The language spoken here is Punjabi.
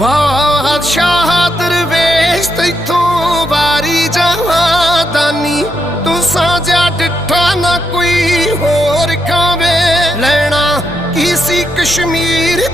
ਬਾਦਸ਼ਾਹ ਦਰਵੇਸ਼, ਤੈਥੋਂ ਵਾਰੀ ਜਹਾਦਾਨੀ। ਤੂੰ ਸਾਜਾ ਡਿੱਠਾ ਨਾ ਕੋਈ ਹੋਰ ਖਾਵੇ। ਲੈਣਾ ਕੀ ਸੀ ਕਸ਼ਮੀਰ